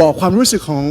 บอกความรู้สึกของ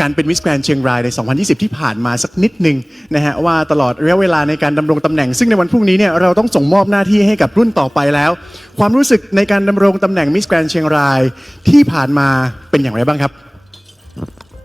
การเป็นมิสแกรนเชียงรายใน 2020 ที่ผ่านมาสักนิดหนึ่งนะฮะว่าตลอดระยะเวลาในการดำรงตำแหน่ง ซึ่งในวันพรุ่งนี้เนี่ยเราต้องส่งมอบหน้าที่ให้กับรุ่นต่อไปแล้ว ความรู้สึกในการดำรงตำแหน่งมิสแกรนเชียงรายที่ผ่านมาเป็นอย่างไรบ้างครับ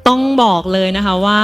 ต้องบอกเลยนะคะว่า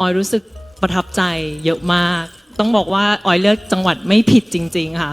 ออยรู้สึกประทับใจเยอะมาก ต้องบอกว่าออยเลือกจังหวัดไม่ผิดจริง ๆ ค่ะ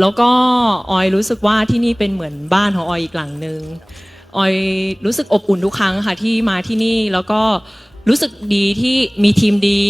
แล้วก็ออยรู้สึกว่าที่นี่เป็นเหมือนบ้านของออยอีกหลังหนึ่ง ออยรู้สึกอบอุ่นทุกครั้งค่ะที่มาที่นี่แล้วก็รู้สึกดีที่มีทีมดี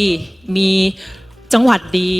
มีจังหวัดดี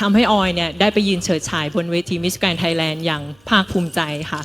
ทำให้ออยเนี่ยได้ไปยืนเฉิดฉายบนเวทีมิสแกรนไทยแลนด์อย่างภาคภูมิใจค่ะ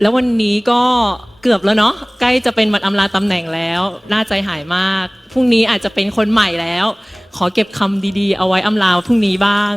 แล้ววันนี้ก็เกือบแล้วเนาะใกล้จะเป็นวันอำลาตำแหน่งแล้ว น่าใจหายมาก พรุ่งนี้อาจจะเป็นคนใหม่แล้ว ขอเก็บคำดีๆ เอาไว้อำลาพรุ่งนี้บ้าง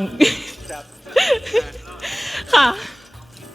ค่ะ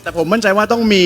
แต่ผมมั่นใจว่าต้องมี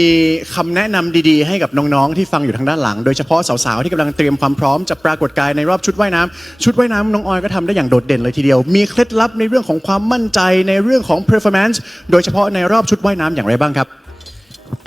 คำแนะนำดีๆ ให้กับน้องๆที่ฟังอยู่ทางด้านหลัง โดยเฉพาะสาวๆที่กำลังเตรียมความพร้อมจะปรากฏกายในรอบชุดว่ายน้ำชุดว่ายน้ำน้องออยก็ทำได้อย่างโดดเด่นเลยทีเดียว มีเคล็ดลับในเรื่องของความมั่นใจในเรื่องของ performance โดยเฉพาะในรอบชุดว่ายน้ำอย่างไรบ้างครับ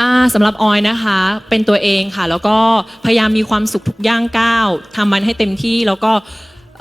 อ่าสำหรับออยนะคะ เป็นตัวเองค่ะ แล้วก็พยายามมีความสุขทุกย่างก้าวทำมันให้เต็มที่แล้วก็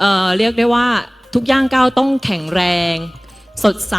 เอ่อเรียกได้ว่าทุกย่างก้าวต้องแข็งแรง สดใส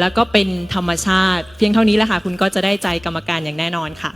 แล้วก็เป็นธรรมชาติ เพียงเท่านี้แหละค่ะ คุณก็จะได้ใจกรรมการอย่างแน่นอนค่ะ